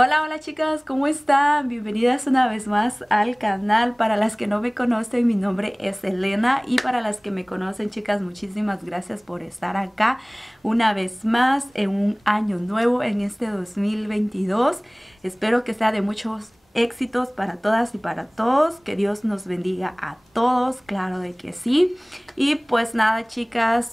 Hola, hola chicas, ¿cómo están? Bienvenidas una vez más al canal. Para las que no me conocen, mi nombre es Elena y para las que me conocen, chicas, muchísimas gracias por estar acá una vez más en un año nuevo en este 2022. Espero que sea de muchos éxitos para todas y para todos. Que Dios nos bendiga a todos, claro de que sí. Y pues nada, chicas,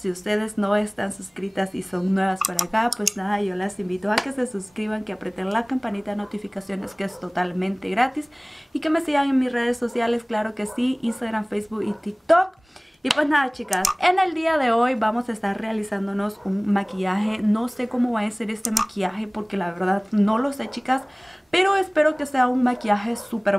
si ustedes no están suscritas y son nuevas para acá, pues nada, yo las invito a que se suscriban, que aprieten la campanita de notificaciones que es totalmente gratis y que me sigan en mis redes sociales, claro que sí, Instagram, Facebook y TikTok. Y pues nada chicas, en el día de hoy vamos a estar realizándonos un maquillaje. No sé cómo va a ser este maquillaje porque la verdad no lo sé chicas. Pero espero que sea un maquillaje súper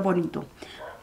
bonito.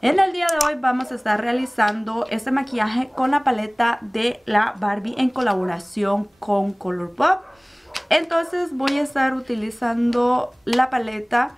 En el día de hoy vamos a estar realizando este maquillaje con la paleta de la Barbie en colaboración con Colourpop. Entonces voy a estar utilizando la paleta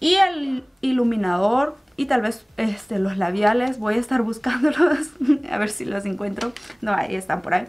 y el iluminador y tal vez este, los labiales. Voy a estar buscándolos, a ver si los encuentro. No, ahí están por ahí.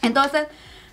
Entonces,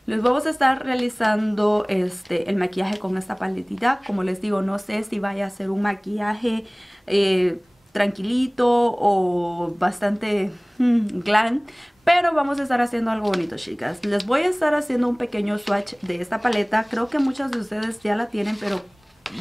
les vamos a estar realizando este, el maquillaje con esta paletita. Como les digo, no sé si vaya a ser un maquillaje eh, tranquilito o bastante mm, glam. Pero vamos a estar haciendo algo bonito, chicas. Les voy a estar haciendo un pequeño swatch de esta paleta. Creo que muchos de ustedes ya la tienen, pero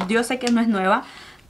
yo sé que no es nueva.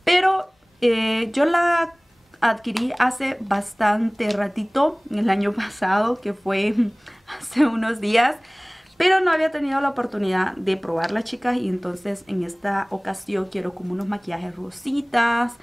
Pero eh, yo la adquirí hace bastante ratito, el año pasado, que fue hace unos días. Pero no había tenido la oportunidad de probarla, chicas. Y entonces en esta ocasión quiero como unos maquillajes rositas.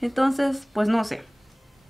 Entonces, pues no sé.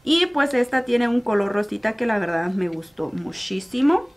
Y pues esta tiene un color rosita que la verdad me gustó muchísimo.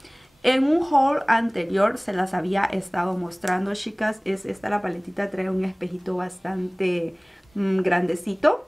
En un haul anterior se las había estado mostrando, chicas. Es esta la paletita, trae un espejito bastante Mm, grandecito.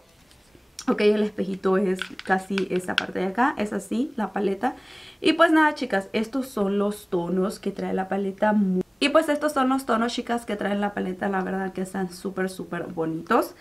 Ok, el espejito es casi esta parte de acá, es así la paleta. Y pues nada chicas, estos son los tonos que trae la paleta. Y pues estos son los tonos chicas que trae la paleta, la verdad que están súper súper bonitos.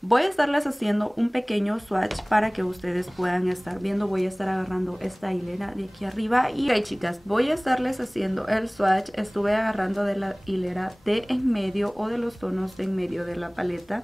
Voy a estarles haciendo un pequeño swatch para que ustedes puedan estar viendo. Voy a estar agarrando esta hilera de aquí arriba. Y ok chicas, voy a estarles haciendo el swatch. Estuve agarrando de la hilera de en medio o de los tonos de en medio de la paleta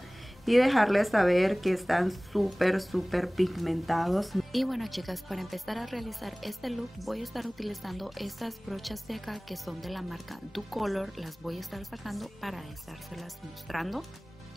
y dejarles saber que están súper súper pigmentados. Y bueno chicas, para empezar a realizar este look voy a estar utilizando estas brochas de acá que son de la marca Ducolor. Las voy a estar sacando para estárselas mostrando.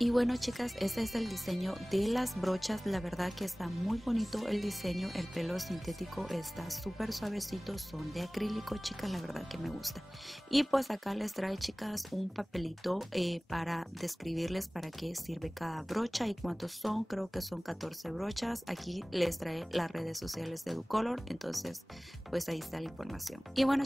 Y bueno chicas, este es el diseño de las brochas, la verdad que está muy bonito el diseño, el pelo sintético está súper suavecito, son de acrílico chicas, la verdad que me gusta. Y pues acá les trae chicas un papelito eh, para describirles para qué sirve cada brocha y cuántos son, creo que son 14 brochas. Aquí les trae las redes sociales de Ducolor, entonces pues ahí está la información. Y bueno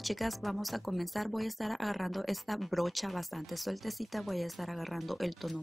chicas, vamos a comenzar, voy a estar agarrando esta brocha bastante sueltecita, voy a estar agarrando el tono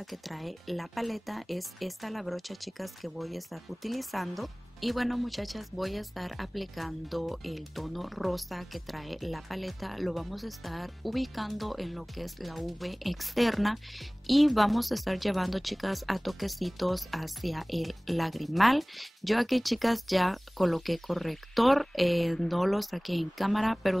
que trae la paleta es esta la brocha chicas que voy a estar utilizando y bueno muchachas voy a estar aplicando el tono rosa que trae la paleta. Lo vamos a estar ubicando en lo que es la V externa y vamos a estar llevando chicas a toquecitos hacia el lagrimal. Yo aquí chicas ya coloqué corrector, eh, no lo saqué en cámara pero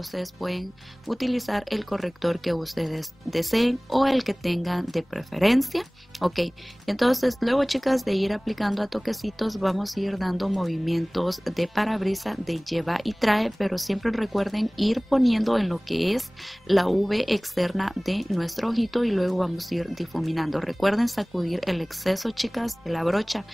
ustedes pueden utilizar el corrector que ustedes deseen o el que tengan de preferencia. Ok, entonces luego chicas de ir aplicando a toquecitos vamos a ir dando movimientos movimientos de parabrisa de lleva y trae, pero siempre recuerden ir poniendo en lo que es la V externa de nuestro ojito y luego vamos a ir difuminando. Recuerden sacudir el exceso, chicas, de la brocha.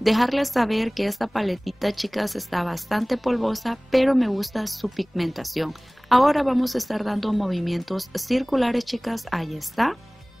Dejarles saber que esta paletita, chicas, está bastante polvosa, pero me gusta su pigmentación. Ahora vamos a estar dando movimientos circulares, chicas. Ahí está.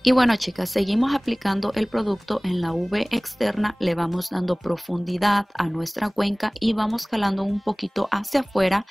Y bueno chicas, seguimos aplicando el producto en la V externa, le vamos dando profundidad a nuestra cuenca y vamos jalando un poquito hacia afuera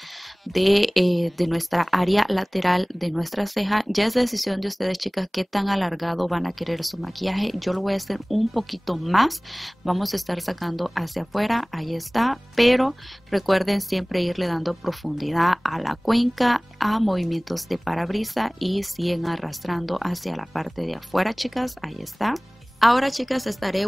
de, eh, de, nuestra área lateral de nuestra ceja. Ya es decisión de ustedes chicas qué tan alargado van a querer su maquillaje. Yo lo voy a hacer un poquito más. Vamos a estar sacando hacia afuera, ahí está. Pero recuerden siempre irle dando profundidad a la cuenca, a movimientos de parabrisa y siguen arrastrando hacia la parte de afuera fuera chicas, ahí está. Ahora chicas estaré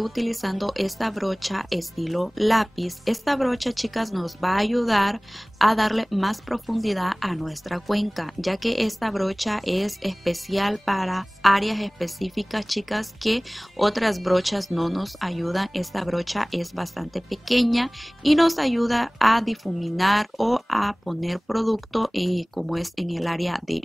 utilizando esta brocha estilo lápiz. Esta brocha chicas nos va a ayudar a darle más profundidad a nuestra cuenca ya que esta brocha es especial para áreas específicas, chicas, que otras brochas no nos ayudan. Esta brocha es bastante pequeña y nos ayuda a difuminar o a poner producto eh, como es en el área de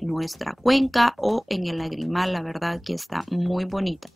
nuestra cuenca o en el lagrimal. La verdad que está muy bonita.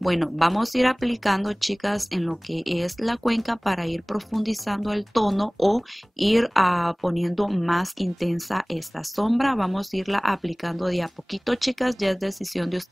Bueno, vamos a ir aplicando, chicas, en lo que es la cuenca para ir profundizando el tono o ir uh, poniendo más intensa esta sombra. Vamos a irla aplicando de a poquito, chicas. Ya es decisión de ustedes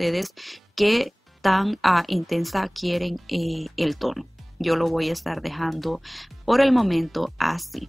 qué tan uh, intensa quieren eh, el tono. Yo lo voy a estar dejando por el momento así.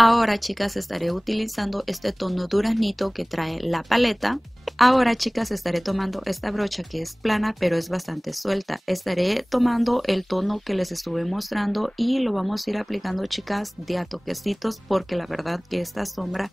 Ahora chicas estaré utilizando este tono duraznito que trae la paleta. Ahora chicas estaré tomando esta brocha que es plana pero es bastante suelta. Estaré tomando el tono que les estuve mostrando y lo vamos a ir aplicando chicas de a toquecitos porque la verdad que esta sombra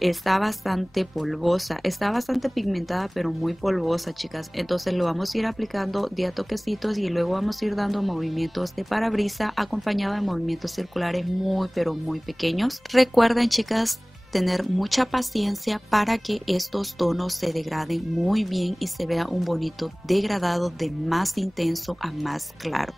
está bastante polvosa, está bastante pigmentada pero muy polvosa chicas, entonces lo vamos a ir aplicando de a toquecitos y luego vamos a ir dando movimientos de parabrisa acompañado de movimientos circulares muy pero muy pequeños. Recuerden chicas tener mucha paciencia para que estos tonos se degraden muy bien y se vea un bonito degradado de más intenso a más claro.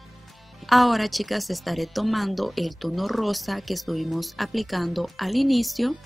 Ahora chicas estaré tomando el tono rosa que estuvimos aplicando al inicio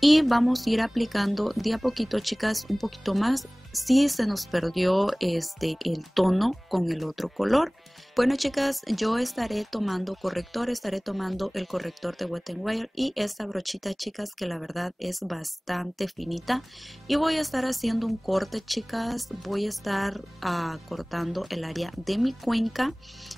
y vamos a ir aplicando de a poquito chicas un poquito más si se nos perdió este el tono con el otro color bueno chicas, yo estaré tomando corrector, estaré tomando el corrector de Wet n Wire y esta brochita chicas que la verdad es bastante finita y voy a estar haciendo un corte chicas, voy a estar uh, cortando el área de mi cuenca.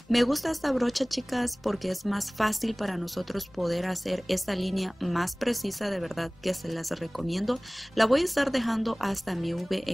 Me gusta esta brocha chicas porque es más fácil para nosotros poder hacer esta línea más precisa, de verdad que se las recomiendo. La voy a estar dejando hasta mi V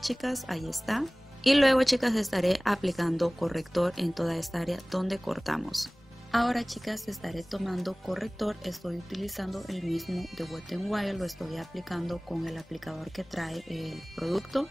chicas, ahí está. Y luego chicas estaré aplicando corrector en toda esta área donde cortamos. Ahora chicas estaré tomando corrector, estoy utilizando el mismo de Wet n Wire, lo estoy aplicando con el aplicador que trae el producto.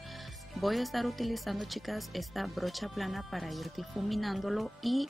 Voy a estar utilizando chicas esta brocha plana para ir difuminándolo y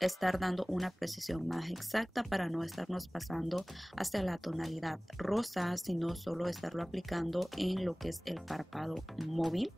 estar dando una precisión más exacta para no estarnos pasando hacia la tonalidad rosa, sino solo estarlo aplicando en lo que es el párpado móvil.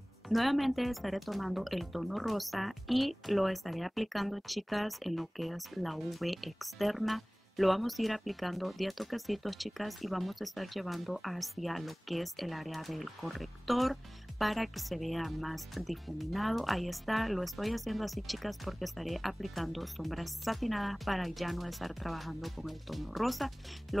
Nuevamente estaré tomando el tono rosa y lo estaré aplicando chicas en lo que es la V externa. Lo vamos a ir aplicando de a toquecitos chicas y vamos a estar llevando hacia lo que es el área del corrector para que se vea más difuminado. Ahí está, lo estoy haciendo así chicas porque estaré aplicando sombras satinadas para ya no estar trabajando con el tono rosa. Lo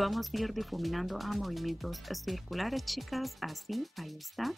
vamos a ir difuminando a movimientos circulares chicas, así, ahí está.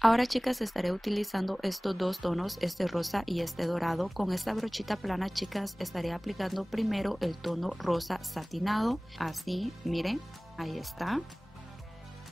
Ahora chicas estaré utilizando estos dos tonos, este rosa y este dorado. Con esta brochita plana chicas estaré aplicando primero el tono rosa satinado. Así, miren, ahí está.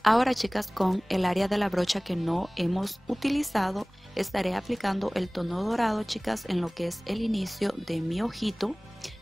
Ahora chicas con el área de la brocha que no hemos utilizado estaré aplicando el tono dorado chicas en lo que es el inicio de mi ojito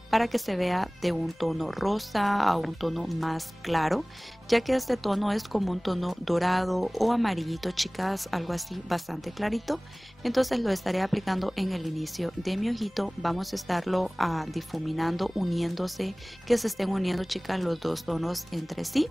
para que se vea de un tono rosa a un tono más claro, ya que este tono es como un tono dorado o amarillito, chicas, algo así bastante clarito. Entonces lo estaré aplicando en el inicio de mi ojito. Vamos a estarlo uh, difuminando, uniéndose, que se estén uniendo, chicas, los dos tonos entre sí,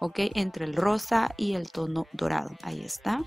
ok, entre el rosa y el tono dorado. Ahí está.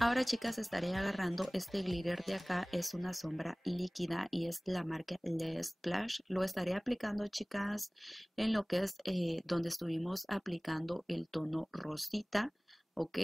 Ahora chicas estaré agarrando este glitter de acá, es una sombra líquida y es la marca Le Splash. Lo estaré aplicando chicas en lo que es eh, donde estuvimos aplicando el tono rosita, ¿ok?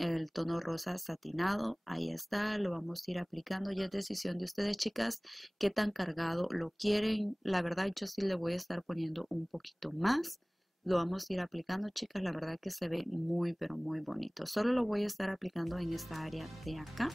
El tono rosa satinado, ahí está, lo vamos a ir aplicando. Ya es decisión de ustedes chicas qué tan cargado lo quieren. La verdad yo sí le voy a estar poniendo un poquito más lo vamos a ir aplicando chicas la verdad que se ve muy pero muy bonito solo lo voy a estar aplicando en esta área de acá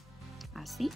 así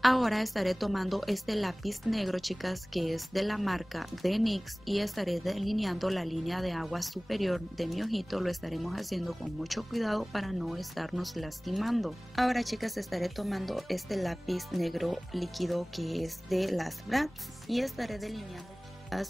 Ahora estaré tomando este lápiz negro, chicas, que es de la marca de NYX y estaré delineando la línea de agua superior de mi ojito. Lo estaremos haciendo con mucho cuidado para no estarnos lastimando. Ahora, chicas, estaré tomando este lápiz negro líquido que es de las Bratz y estaré delineando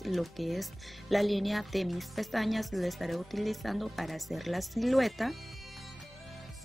lo que es la línea de mis pestañas la estaré utilizando para hacer la silueta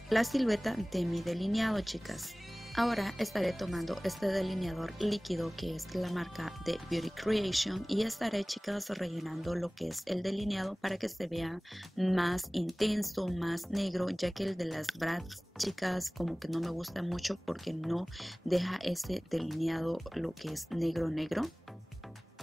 la silueta de mi delineado chicas Ahora estaré tomando este delineador líquido que es la marca de Beauty Creation y estaré chicas rellenando lo que es el delineado para que se vea más intenso, más negro, ya que el de las brats chicas como que no me gusta mucho porque no deja ese delineado lo que es negro negro.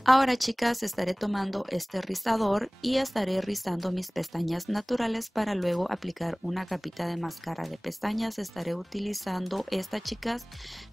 Ahora chicas estaré tomando este rizador y estaré rizando mis pestañas naturales para luego aplicar una capita de máscara de pestañas. Estaré utilizando esta chicas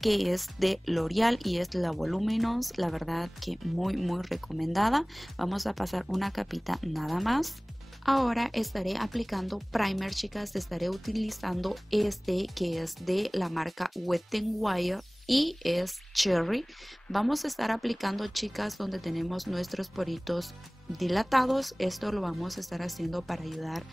que es de L'Oreal y es la Voluminous. La verdad que muy muy recomendada. Vamos a pasar una capita nada más. Ahora estaré aplicando primer chicas, estaré utilizando este que es de la marca Wet n Wire y es cherry. Vamos a estar aplicando chicas donde tenemos nuestros poritos dilatados. Esto lo vamos a estar haciendo para ayudar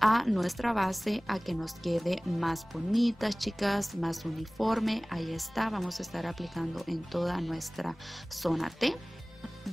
a nuestra base a que nos quede más bonita chicas, más uniforme. Ahí está, vamos a estar aplicando en toda nuestra zona T.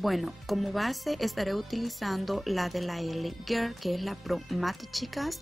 Bueno, como base estaré utilizando la de la L Girl, que es la Pro Matte, chicas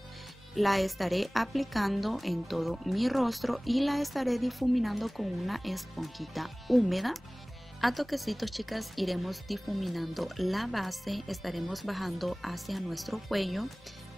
la estaré aplicando en todo mi rostro y la estaré difuminando con una esponjita húmeda. A toquecitos chicas iremos difuminando la base, estaremos bajando hacia nuestro cuello.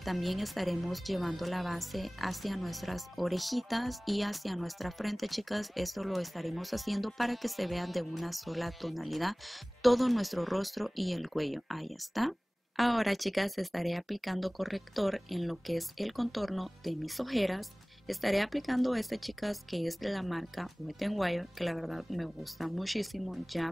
También estaremos llevando la base hacia nuestras orejitas y hacia nuestra frente, chicas. Esto lo estaremos haciendo para que se vean de una sola tonalidad todo nuestro rostro y el cuello. Ahí está. Ahora chicas estaré aplicando corrector en lo que es el contorno de mis ojeras. Estaré aplicando este chicas que es de la marca Wet n Wire que la verdad me gusta muchísimo. Ya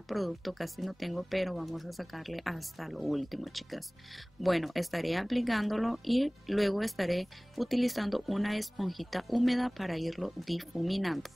producto casi no tengo pero vamos a sacarle hasta lo último chicas. Bueno estaré aplicándolo y luego estaré utilizando una esponjita húmeda para irlo difuminando.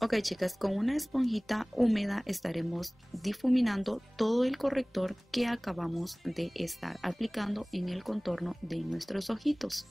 Ok chicas, con una esponjita húmeda estaremos difuminando todo el corrector que acabamos de estar aplicando en el contorno de nuestros ojitos.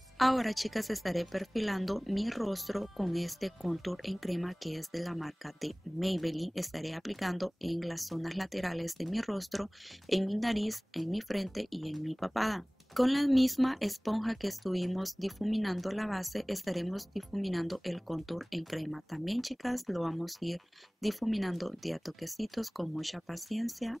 Ahora chicas estaré perfilando mi rostro con este contour en crema que es de la marca de Maybelline. Estaré aplicando en las zonas laterales de mi rostro, en mi nariz, en mi frente y en mi papada. Con la misma esponja que estuvimos difuminando la base, estaremos difuminando el contour en crema. También, chicas, lo vamos a ir difuminando de a toquecitos con mucha paciencia.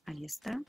Ahí está.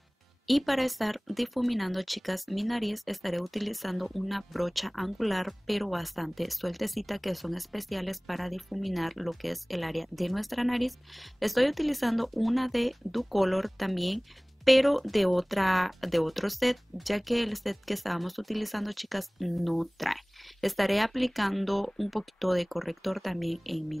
Y para estar difuminando, chicas, mi nariz estaré utilizando una brocha angular, pero bastante sueltecita, que son especiales para difuminar lo que es el área de nuestra nariz. Estoy utilizando una de Ducolor también, pero de otra de otro set ya que el set que estábamos utilizando chicas no trae. Estaré aplicando un poquito de corrector también en mi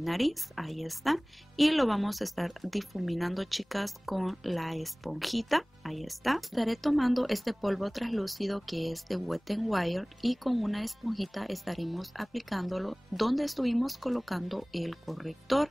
nariz ahí está y lo vamos a estar difuminando chicas con la esponjita ahí está estaré tomando este polvo translúcido que es de Wet n Wire y con una esponjita estaremos aplicándolo donde estuvimos colocando el corrector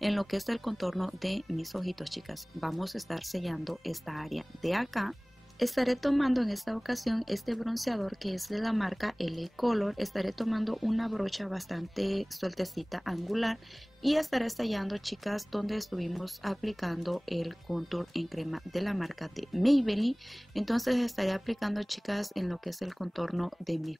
en lo que es el contorno de mis ojitos, chicas. Vamos a estar sellando esta área de acá Estaré tomando en esta ocasión este bronceador que es de la marca LA Color. Estaré tomando una brocha bastante sueltecita angular y estaré estallando chicas donde estuvimos aplicando el contour en crema de la marca de Maybelline. Entonces estaré aplicando chicas en lo que es el contorno de mi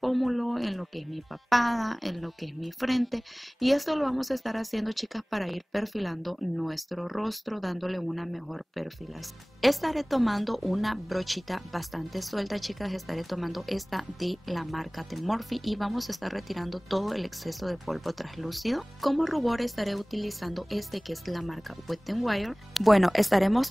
pómulo en lo que es mi papada en lo que es mi frente. Y esto lo vamos a estar haciendo chicas para ir perfilando nuestro rostro dándole una mejor perfilación. Estaré tomando una brochita bastante suelta chicas. Estaré tomando esta de la marca de Morphe y vamos a estar retirando todo el exceso de polvo translúcido como rubor estaré utilizando este que es la marca Wet n Wire. Bueno, estaremos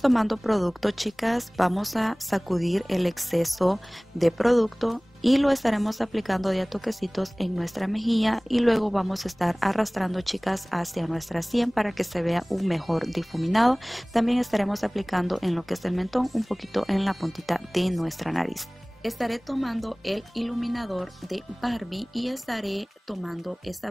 tomando producto chicas, vamos a sacudir el exceso de producto y lo estaremos aplicando de a toquecitos en nuestra mejilla y luego vamos a estar arrastrando chicas hacia nuestra sien para que se vea un mejor difuminado. También estaremos aplicando en lo que es el mentón un poquito en la puntita de nuestra nariz estaré tomando el iluminador de Barbie y estaré tomando esta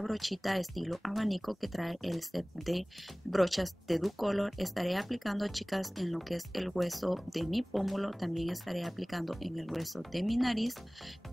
brochita estilo abanico que trae el set de brochas de Ducolor. Estaré aplicando chicas en lo que es el hueso de mi pómulo, también estaré aplicando en el hueso de mi nariz,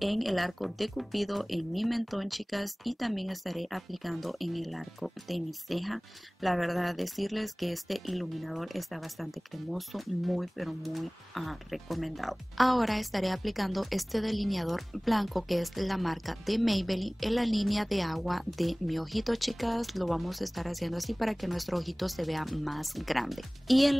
en el arco de cupido, en mi mentón chicas y también estaré aplicando en el arco de mi ceja. La verdad decirles que este iluminador está bastante cremoso, muy pero muy ah, recomendado. Ahora estaré aplicando este delineador blanco que es de la marca de Maybelline en la línea de agua de mi ojito chicas. Lo vamos a estar haciendo así para que nuestro ojito se vea más grande. Y en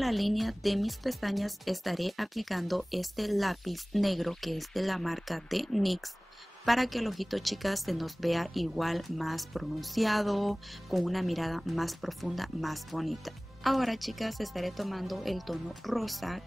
la línea de mis pestañas estaré aplicando este lápiz negro que es de la marca de NYX para que el ojito chicas se nos vea igual más pronunciado con una mirada más profunda más bonita. Ahora chicas estaré tomando el tono rosa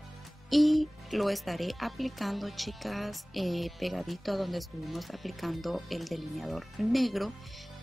y lo estaré aplicando chicas eh, pegadito a donde estuvimos aplicando el delineador negro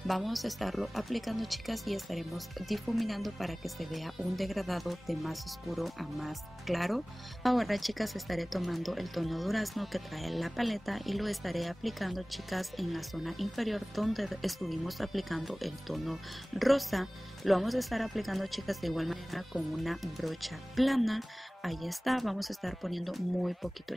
Vamos a estarlo aplicando chicas y estaremos difuminando para que se vea un degradado de más oscuro a más claro. Ahora chicas estaré tomando el tono durazno que trae la paleta y lo estaré aplicando chicas en la zona inferior donde estuvimos aplicando el tono rosa. Lo vamos a estar aplicando chicas de igual manera con una brocha plana. Ahí está, vamos a estar poniendo muy poquito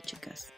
chicas.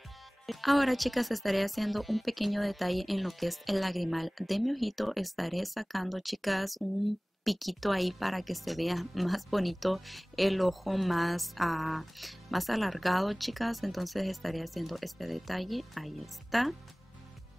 Ahora chicas estaré haciendo un pequeño detalle en lo que es el lagrimal de mi ojito. Estaré sacando chicas un piquito ahí para que se vea más bonito el ojo más, ah, más alargado chicas. Entonces estaré haciendo este detalle. Ahí está.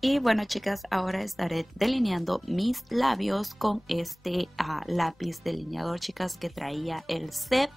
Y bueno chicas, ahora estaré delineando mis labios con este ah, lápiz delineador chicas que traía el set,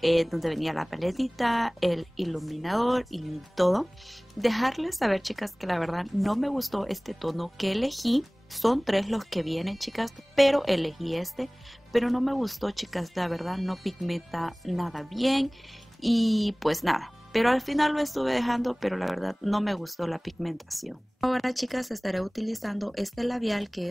eh, donde venía la paletita, el iluminador y todo. Dejarles saber chicas que la verdad no me gustó este tono que elegí. Son tres los que vienen chicas, pero elegí este. Pero no me gustó chicas, la verdad no pigmenta nada bien. Y pues nada, pero al final lo estuve dejando, pero la verdad no me gustó la pigmentación. Ahora chicas estaré utilizando este labial que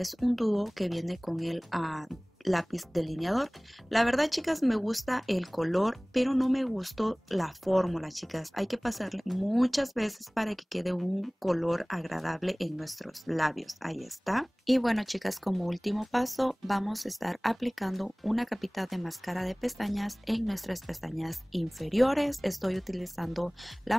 es un dúo que viene con el uh, lápiz delineador. La verdad, chicas, me gusta el color, pero no me gustó la fórmula, chicas. Hay que pasarle muchas veces para que quede un color agradable en nuestros labios. Ahí está. Y bueno, chicas, como último paso, vamos a estar aplicando una capita de máscara de pestañas en nuestras pestañas inferiores. Estoy utilizando la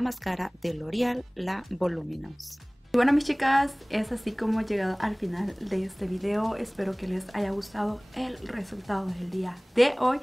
máscara de L'Oreal, la Voluminous bueno mis chicas, es así como he llegado al final de este video. Espero que les haya gustado el resultado del día de hoy.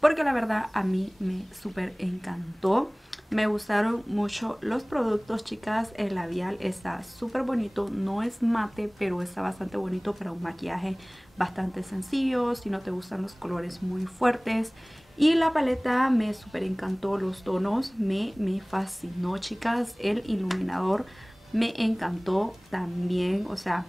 Porque la verdad a mí me súper encantó. Me gustaron mucho los productos, chicas. El labial está súper bonito. No es mate, pero está bastante bonito para un maquillaje bastante sencillo. Si no te gustan los colores muy fuertes. Y la paleta me súper encantó. Los tonos me, me fascinó, chicas. El iluminador me encantó también, o sea,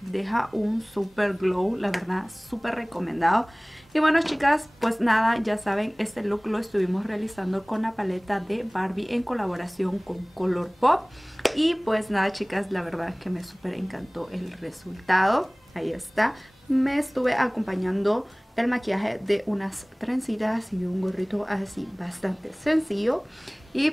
deja un super glow, la verdad, súper recomendado. Y bueno, chicas, pues nada, ya saben, este look lo estuvimos realizando con la paleta de Barbie en colaboración con Color Pop. Y pues nada, chicas, la verdad que me súper encantó el resultado. Ahí está. Me estuve acompañando el maquillaje de unas trencitas y un gorrito así bastante sencillo. Y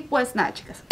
pues nada, chicas,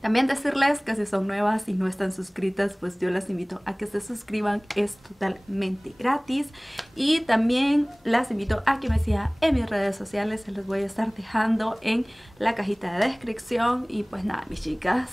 también decirles que si son nuevas y no están suscritas, pues yo las invito a que se suscriban, es totalmente gratis. Y también las invito a que me sigan en mis redes sociales, se los voy a estar dejando en la cajita de descripción. Y pues nada, mis chicas,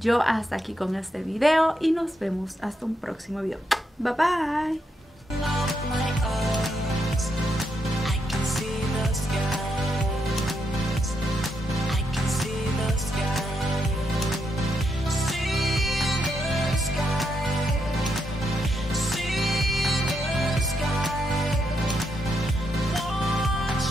yo hasta aquí con este video y nos vemos hasta un próximo video. Bye bye.